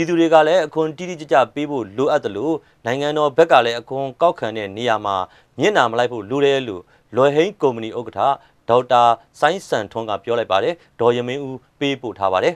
ပြည်သူတွေကလည်းအခွန်တိတိကျကျပေးဖို့လိုအပ်တယ်လို့နိုင်ငံတော်ဘက်ကလည်းအခွန်ကောက်ခံတဲ့နေရာမှာမျက်နှာမလိုက်ဖို့လိုတယ်လို့လွယ်ဟိန်းကုမ္ပဏီဥက္ကဋ္ဌဒေါက်တာဆိုင်းစံထွန်းကပြောလိုက်ပါတယ်ဒေါ်ရမင်းဦးပေးပို့ထားပါတယ်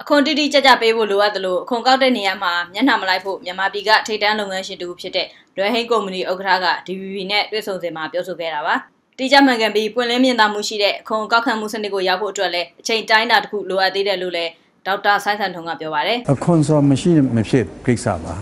အခွန်တိတိကျကျပေးဖို့လိုအပ်တယ်လို့အခွန်ကောက်တဲ့နေရာမှာမျက်နှာမလိုက်ဖို့မြန်မာပြည်ကထိတ်တန်းလုပ်ငန်းရှင်တူဖြစ်တဲ့လွယ်ဟိန်းကုမ္ပဏီဥက္ကဋ္ဌက DVB နဲ့တွေ့ဆုံစဉ်မှာပြောဆိုခဲ့တာပါ။တိကျမှန်ကန်ပြီးပွင့်လင်းမြင်သာမှုရှိတဲ့အခွန်ကောက်ခံမှုစနစ်ကိုရောက်ဖို့အတွက်လည်းအချိန်တိုင်းတာတစ်ခုလိုအပ်သေးတယ်လို့လည်း ဒေါက်တာဆိုင်းဆန်ထုံကပြောပါတယ်အခွန်ဆိုတာမရှိမဖြစ်ကိစ္စပါ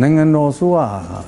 နိုင်ငံတော်ဆိုက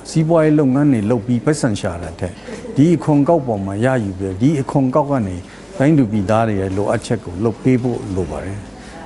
စီးပွားရေးလုပ်ငန်းတွေလုပ်ပြီးပတ်စံရှာတာတဲ့ဒီအခွန်ကောက်ပေါ်မှာရယူပြီးဒီအခွန်ကောက်ကနေတိုင်းသူပြည်သားတွေရဲ့လိုအပ်ချက်ကိုလုပ်ပေးဖို့လိုပါတယ်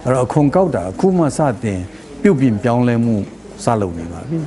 အဲ့တော့အခွန်ကောက်တာအခုမှစတင်ပြုတ်ပြင်ပြောင်းလဲမှုစလုပ်နေပါပြီ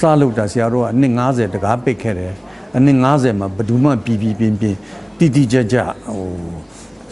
စလုပ်တာဆရာတို့ကအနှစ်90တကားပိတ်ခဲ့တယ်အနှစ်90မှာဘယ်သူမှပြည်ပြည်ပြင်းပြင်းတိတိကျကျဟို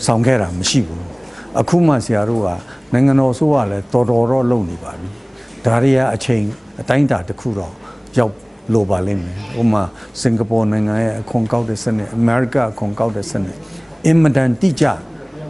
ဆောင်ခဲ့တာမရှိဘူးအခုမှဆရာတို့က နိုင်ငံတော်ဆိုကလည်းတော်တော်တော့လုပ်နေပါပြီဒါတွေကအချိန်အတိုင်းအတာတစ်ခုတော့ရောက်လိုပါလိမ့်မယ်ဥပမာစင်ကာပူနိုင်ငံရဲ့အခွန်ကောက်တဲ့စနစ်အမေရိကအခွန်ကောက်တဲ့စနစ်အင်မတန်တိကျ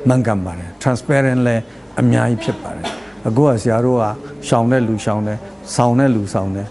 မှန်ကန်ပါတယ် transparent လည်းအများကြီးဖြစ်ပါတယ်အခုကဆရာတို့ကရှောင်တဲ့လူရှောင်တယ်ဆောင်းတဲ့လူဆောင်းတယ်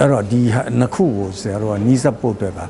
အဲ့တော့ဒီဟာနှစ်ခုကိုဆရာတို့ကနီးစပ်ဖို့အတွက်က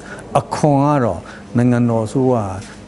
အခွန်ကတော့နိုင်ငံတော်ဆိုက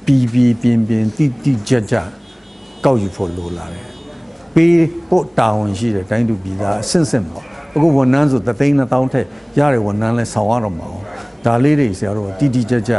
ပြည်ပြည်ပြင်းပြင်းတိတိကျကျကောက်ယူဖို့လိုလာတယ် ပေးဖို့တာဝန်ရှိတယ်တိုင်းသူပြည်သားအဆင့်ဆင့်ပေါ့အခုဝန်ထမ်းဆိုသသိန်းနှစ်သောင်းထက်ရတဲ့ဝန်ထမ်းလဲဆောင်ရတော့မှာအောင်ဒါလေးတွေဆရာတို့တိတိကျကျ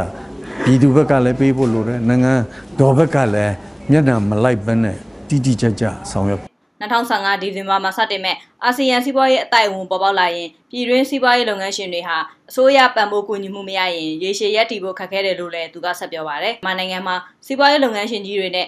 ပြည်သူဘက်ကလည်းပေးဖို့လိုတယ်နိုင်ငံတော်ဘက်ကလည်းမျက်နှာမလိုက်ဘဲနဲ့တိတိကျကျဆောင်ရွက်2015ဒီဇင်ဘာမှာစတင်မဲ့အာဆီယံစီးပွားရေးအတိုက်အဝန်ပေါ်ပေါက်လာရင်ပြည်တွင်းစီးပွားရေးလုပ်ငန်းရှင်တွေဟာအစိုးရပံ့ပိုးကူညီမှုမရရင်ရေရှည်ရက်တည်ဖို့ခက်ခဲတယ်လို့လည်းသူကဆက်ပြောပါရယ်။မြန်မာနိုင်ငံမှာစီးပွားရေးလုပ်ငန်းရှင်ကြီးတွေနဲ့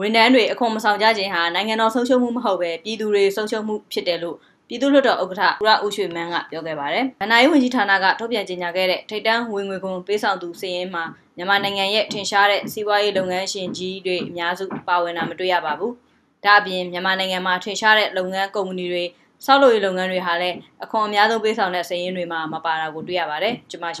ဝန်ထမ်းတွေအခွန်မဆောင်ကြခြင်းဟာနိုင်ငံတော်ဆုံးရှုံးမှုမဟုတ်ပဲပြည်သူတွေဆုံးရှုံးမှုဖြစ်တယ်လို့ပြည်သူ့လွှတ်တော်ဥက္ကဋ္ဌဦးရဦးရွှေမန်းကပြောခဲ့ပါတယ်။ဗန်နာရေးဝန်ကြီးဌာနကထုတ်ပြန်ကြေညာခဲ့တဲ့ထိတ်တန်းဝင်ငွေခွန်ပေးဆောင်သူစီရင်မှာမြန်မာနိုင်ငံရဲ့ထင်ရှားတဲ့စီးပွားရေးလုပ်ငန်းရှင်ကြီးတွေအများစုပါဝင်တာမတွေ့ရပါဘူး။ဒါအပြင်မြန်မာနိုင်ငံမှာထင်ရှားတဲ့လုပ်ငန်းကုမ္ပဏီတွေဆောက်လုပ်ရေးလုပ်ငန်းတွေဟာလည်းအခွန်အများဆုံးပေးဆောင်တဲ့စည်ရင်းတွေမှာမပါတာကိုတွေ့ရပါတယ်။ကျွန်မရှ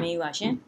မင်းယူပါရှင်။